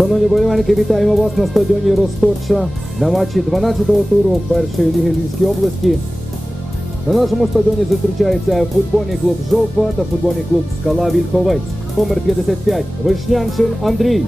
Шановні болівальники, вітаємо вас на стадіоні Росточа на матчі 12-го туру першої ліги Львівської області. На нашому стадіоні зустрічається футбольний клуб Жовтва та футбольний клуб Скала Вільховець. Номер 55 Вишняншин Андрій.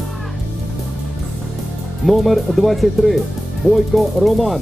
Номер 23 Бойко Роман.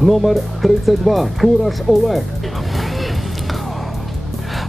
Номер 32 Кураш Олег.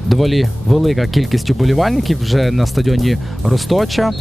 Доволі велика кількість уболівальників вже на стадіоні Росточа.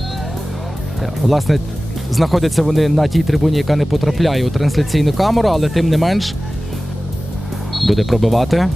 Власне, знаходяться вони на тій трибуні, яка не потрапляє у трансляційну камеру, але тим не менш буде пробивати.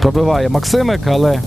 Пробиває Максимик, але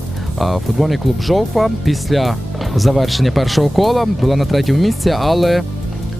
футбольний клуб Жовква після завершення першого кола була на третьому місці, але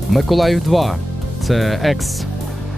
Миколаїв 2 це екс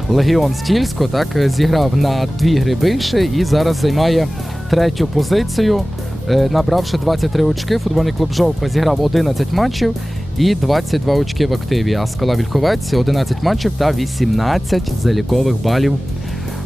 Легіон Стільсько, так зіграв на дві гри більше і зараз займає третю позицію, е, набравши 23 очки. Футбольний клуб Жовква зіграв 11 матчів і 22 очки в активі. А Скала Вільховець 11 матчів та 18 залікових балів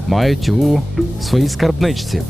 мають у своїй скарбничці.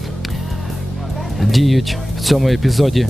Діють в цьому епізоді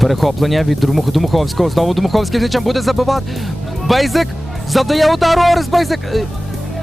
Перехоплення від Думух- Думуховського. Знову Думуховський з м'ячем буде забивати. Бейзик завдає удар Орес Бейзик. Е,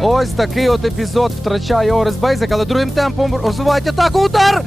Ось такий от епізод втрачає Орес Бейзик, але другим темпом розвивають атаку. Удар!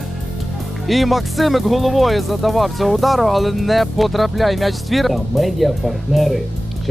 І Максимик головою задавав цього удару, але не потрапляє м'яч в ствір. Та медіа партнери.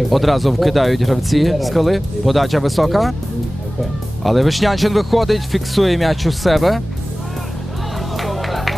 Одразу вкидають гравці скали. Подача висока. Але Вишнянчин виходить, фіксує м'яч у себе.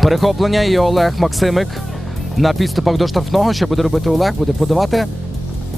Перехоплення і Олег Максимик на підступах до штрафного. Що буде робити Олег? Буде подавати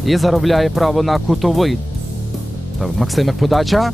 і заробляє право на кутовий. Та Максимик подача.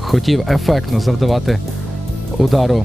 Хотів ефектно завдавати удару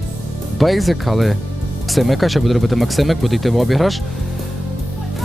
Бейзик, але Максимика, що буде робити Максимик, буде йти в обіграш.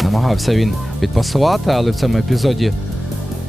Намагався він відпасувати, але в цьому епізоді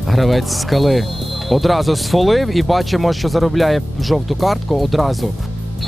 гравець скали одразу сфолив і бачимо, що заробляє жовту картку. Одразу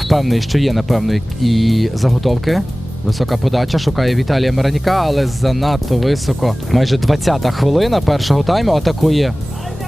впевнений, що є, напевно, і заготовки. Висока подача шукає Віталія Мираніка, але занадто високо. Майже 20-та хвилина першого тайму атакує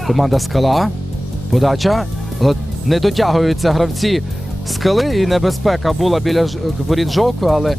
команда Скала. Подача. Не дотягуються гравці скали, і небезпека була біля воріт жовтви, але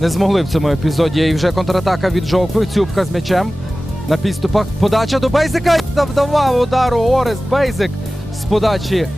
не змогли в цьому епізоді. І вже контратака від Жовкви. Цюбка з м'ячем на підступах. Подача до Бейзика. Завдавав удару Орест Бейзик з подачі.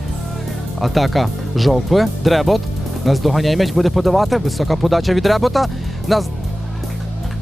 Атака Жовкви. Дребот. Нас доганяє м'яч, буде подавати. Висока подача від Дребота. Нас...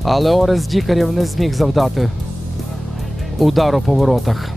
Але Орест Дікарєв не зміг завдати удару по воротах.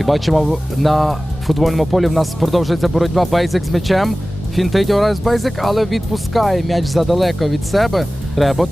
І бачимо на футбольному полі в нас продовжується боротьба. Бейзик з м'ячем. Фінтить Орес Бейзик, але відпускає м'яч задалеко від себе. Ребот.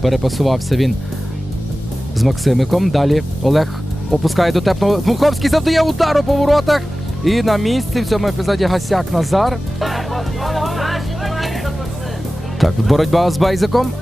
Перепасувався він з Максимиком. Далі Олег опускає до тепного. Дмуховський завдає удару по воротах. І на місці в цьому епізоді Гасяк Назар. Так, боротьба з Бейзиком.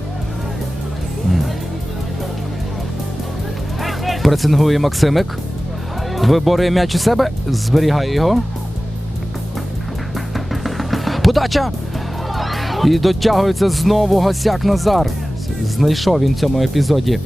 Пресингує Максимик. Виборює м'яч у себе, зберігає його. Подача! І дотягується знову Гасяк Назар. Знайшов він в цьому епізоді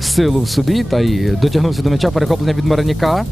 силу в собі та й дотягнувся до м'яча перехоплення від Мараніка.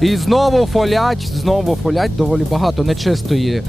І знову фолять, знову фолять доволі багато нечистої,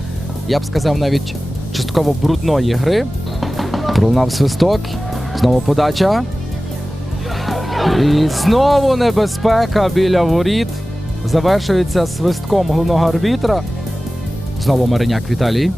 я б сказав, навіть частково брудної гри. Пролунав свисток. Знову подача. І знову небезпека біля воріт. Завершується свистком головного арбітра. Знову Мариняк Віталій.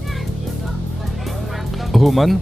Гумен.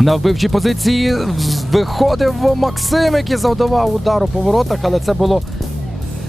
На вбивчій позиції виходив Максимик і завдавав удару по воротах, але це було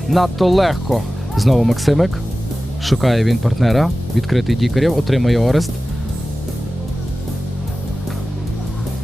надто легко. Знову Максимик. Шукає він партнера. Відкритий Дікарєв. Отримує Орест.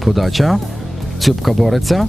Подача. Цюбка бореться.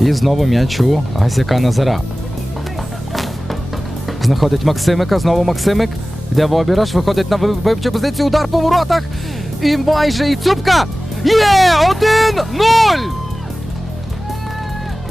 І знову м'яч у Гасяка Назара. Знаходить Максимика. Знову Максимик. Йде в обіраж. Виходить на вибивчу позицію. Удар по воротах. І майже і Цюбка. Є! 1-0!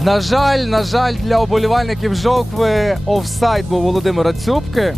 На жаль, на жаль, для оболівальників Жовкви офсайд був Володимира Цюбки.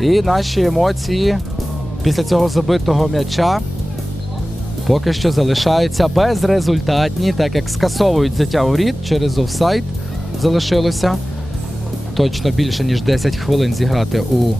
І наші емоції після цього забитого м'яча поки що залишаються безрезультатні, так як скасовують взяття у рід через офсайд залишилося. Точно більше ніж 10 хвилин зіграти у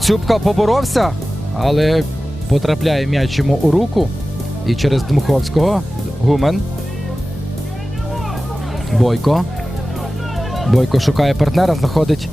Цюбка поборовся, але потрапляє м'яч йому у руку. І через Дмуховського Гумен. Бойко. Бойко шукає партнера, знаходить.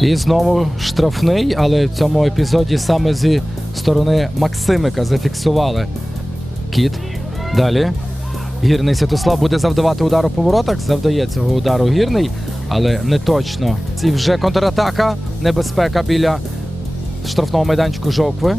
І знову штрафний, але в цьому епізоді саме зі сторони Максимика зафіксували кіт. Далі. Гірний Святослав буде завдавати удар у поворотах. Завдає цього удару гірний, але не точно. І вже контратака, небезпека біля штрафного майданчику Жовкви.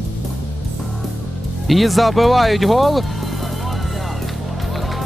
І забивають гол.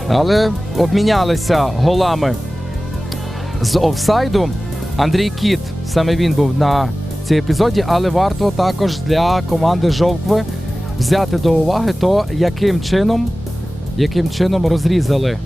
Але обмінялися голами з офсайду. Андрій Кіт, саме він був на цій епізоді, але варто також для команди Жовкви взяти до уваги то, яким чином, яким чином розрізали.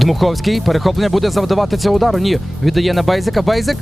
Дмуховський перехоплення буде завдавати цього удару. Ні, віддає на Бейзика. Бейзик.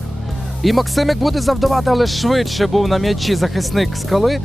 І Максимик буде завдавати, але швидше був на м'ячі захисник скали.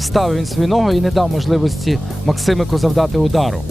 Ставив він свою ногу і не дав можливості Максимику завдати удару.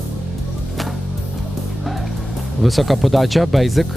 Висока подача. Бейзик.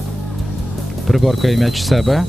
Приборкує м'яч в себе.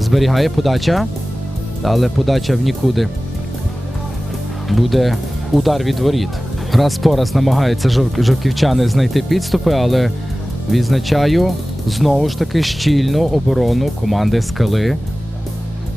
Зберігає подача. Але подача в нікуди. Буде удар від воріт. Раз по раз намагаються жовківчани знайти підступи, але відзначаю знову ж таки щільну оборону команди Скали.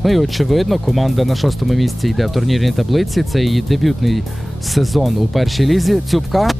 Ну і очевидно, команда на шостому місці йде в турнірній таблиці. Це її дебютний сезон у першій лізі. Цюбка.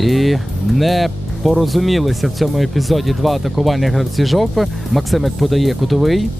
І не порозумілися в цьому епізоді два атакувальні гравці жовпи. Максимик подає кутовий.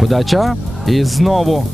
Подача. І знову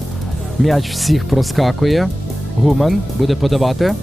м'яч всіх проскакує. Гумен буде подавати.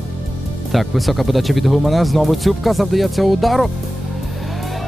Так, висока подача від Гумена. Знову Цюбка завдає цього удару.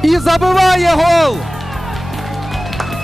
І забиває гол!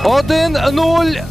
1-0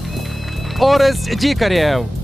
Орест Дікарєв.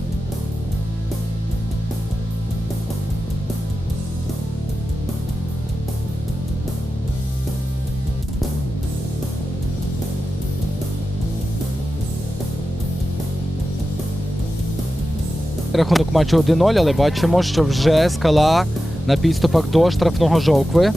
Рахунок матчу 1-0, але бачимо, що вже скала на підступах до штрафного жовкви.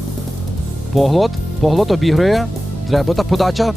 Поглот. Поглот обігрує. Треба подача.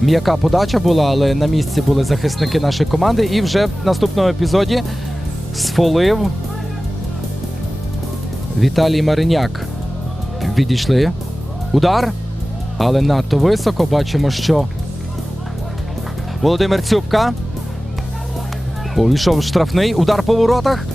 М'яка подача була, але на місці були захисники нашої команди. І вже в наступному епізоді сфолив Віталій Мариняк. Відійшли. Удар. Але надто високо. Бачимо, що Володимир Цюбка. Увійшов штрафний. Удар по воротах.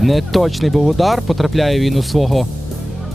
Неточний був удар. Потрапляє він у свого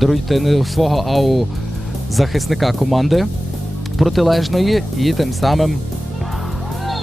даруйте не у свого, а у захисника команди протилежної. І тим самим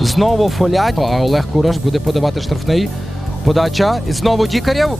знову фолять. А Олег Кураш буде подавати штрафний. Подача. І знову Дікарєв.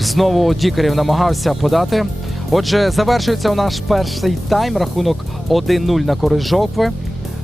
Знову Дікарєв намагався подати. Отже, завершується у наш перший тайм. Рахунок 1-0 на користь Жовкви.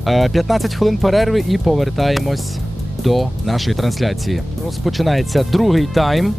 Е, 15 хвилин перерви і повертаємось до нашої трансляції. Розпочинається другий тайм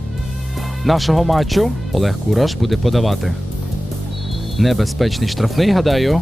нашого матчу. Олег Кураш буде подавати. Небезпечний штрафний, гадаю.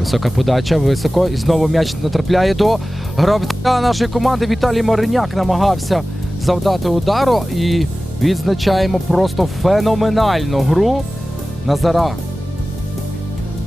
Висока подача, високо. І знову м'яч натрапляє до гравця нашої команди. Віталій Мариняк намагався завдати удару. І відзначаємо просто феноменальну гру Назара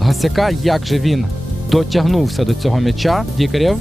Гасяка. Як же він дотягнувся до цього м'яча. Дікарєв.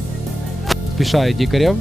Спішає Дікарєв.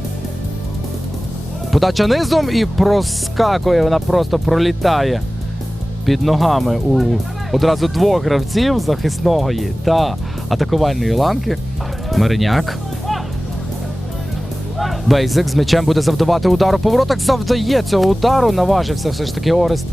Подача низом і проскакує. Вона просто пролітає під ногами у одразу двох гравців захисного та атакувальної ланки. Мариняк. Бейзик з м'ячем буде завдавати удару по воротах. Завдає цього удару. Наважився все ж таки Орест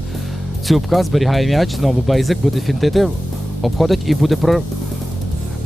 Цюбка. Зберігає м'яч. Знову Бейзик буде фінтити. Обходить і буде про.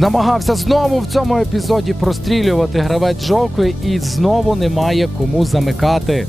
Намагався знову в цьому епізоді прострілювати гравець жовкви і знову немає кому замикати.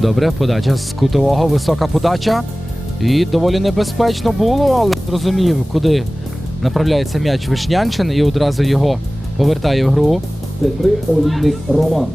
Добре, подача з кутового, висока подача. І доволі небезпечно було, але зрозумів, куди направляється м'яч Вишнянчин і одразу його повертає в гру. Це три олійник Роман.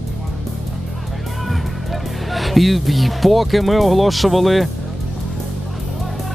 І і поки ми оголошували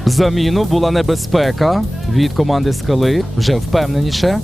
заміну, була небезпека від команди скали, вже впевненіше.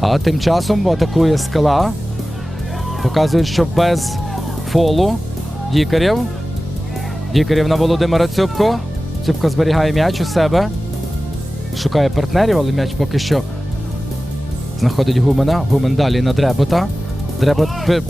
А тим часом атакує скала. Показують, що без фолу Дікарєв. Дікарєв на Володимира Цюбко. Цюбко зберігає м'яч у себе. шукає партнерів, але м'яч поки що знаходить Гумена. Гумен далі на Дребота. Дребот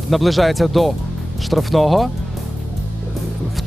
наближається до штрафного.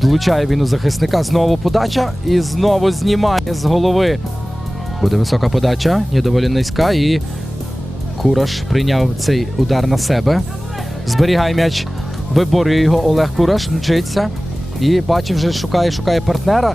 Влучає він у захисника. Знову подача і знову знімає з голови. Буде висока подача, є доволі низька. І Кураш прийняв цей удар на себе. Зберігає м'яч, виборює його Олег Кураш, мчиться. І бачив, вже шукає, шукає партнера.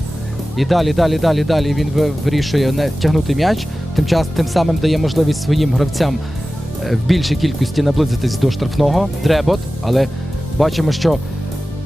І далі, далі, далі, далі він вирішує не тягнути м'яч. Тим час тим самим дає можливість своїм гравцям е, в більшій кількості наблизитись до штрафного. Дребот, але бачимо, що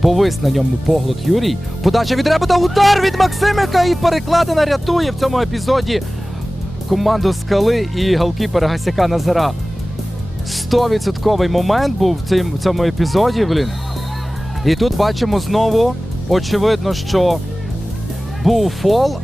повис на ньому поглот Юрій. Подача від Ребота, удар від Максимика і перекладина рятує в цьому епізоді команду скали і голкіпера Гасяка Назара. 100% момент був в цьому епізоді. Блін. І тут бачимо знову, очевидно, що був фол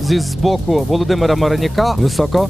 зі з боку Володимира Мараніка. Високо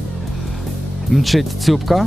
мчить Цюбка,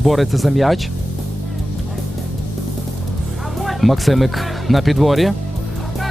бореться за м'яч. Максимик на підворі.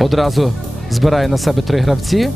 Одразу збирає на себе три гравці.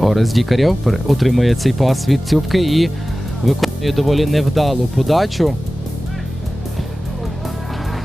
Орес Дікарєв отримує цей пас від Цюбки і виконує доволі невдалу подачу.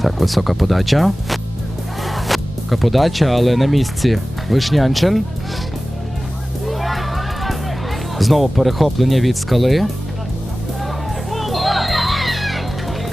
Так, висока подача. Висока подача, але на місці Вишнянчин. Знову перехоплення від скали.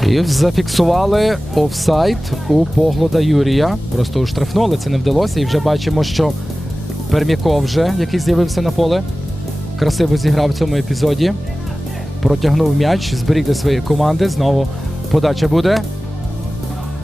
І зафіксували офсайд у поглода Юрія. Просто уштрафнули, це не вдалося. І вже бачимо, що Пермяков вже, який з'явився на поле, красиво зіграв в цьому епізоді. Протягнув м'яч, зберіг для своєї команди. Знову подача буде.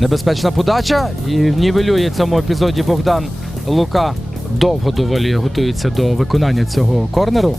Небезпечна подача. І нівелює в цьому епізоді Богдан Лука. Довго доволі готується до виконання цього корнеру.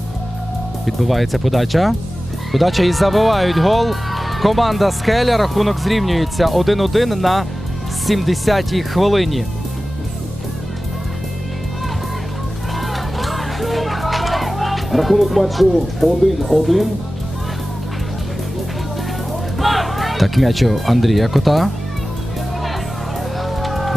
Відбувається подача. Подача і забивають гол. Команда Скеля. Рахунок зрівнюється 1-1 на 70-й хвилині. Рахунок матчу 1-1. Так, м'яч у Андрія Кота.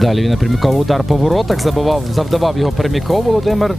Далі він напряміковий удар по воротах. Забивав, завдавав його Пермяков Володимир.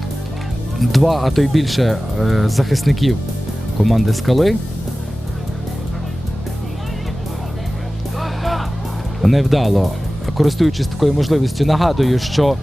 Два, а то й більше е, захисників команди Скали. Невдало. Користуючись такою можливістю, нагадую, що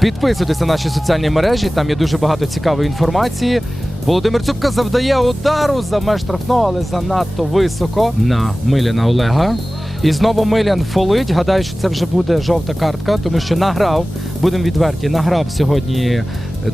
Підписуйтесь на наші соціальні мережі, там є дуже багато цікавої інформації. Володимир Цюбка завдає удару за меж штрафного, але занадто високо на Миляна Олега. І знову Милян фолить. Гадаю, що це вже буде жовта картка, тому що награв, будемо відверті, награв сьогодні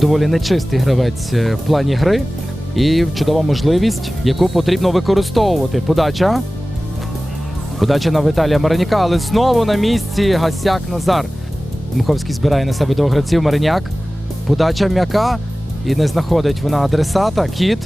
доволі нечистий гравець е, в плані гри. І чудова можливість, яку потрібно використовувати. Подача. Подача на Віталія Мараніка, але знову на місці Гасяк Назар. Муховський збирає на себе двох гравців. Мариняк. Подача м'яка. І не знаходить вона адресата. Кіт.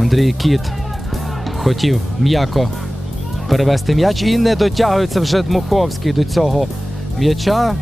Андрій Кіт хотів м'яко перевести м'яч. І не дотягується вже Дмуховський до цього м'яча.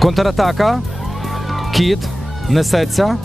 Контратака. Кіт несеться.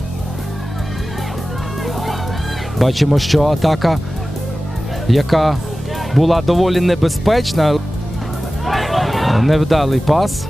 Бачимо, що атака, яка була доволі небезпечна. Невдалий пас.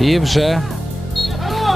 І вже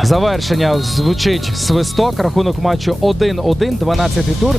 завершення звучить свисток. Рахунок матчу 1-1, 12-й тур.